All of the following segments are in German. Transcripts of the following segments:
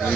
Du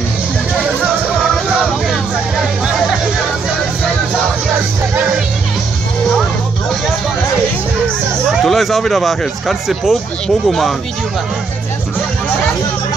ist auch wieder wach jetzt. Kannst du Pogo, Pogo machen?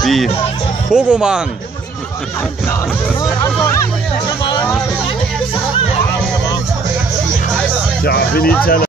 Wie? Pogo machen. Ja, bin ich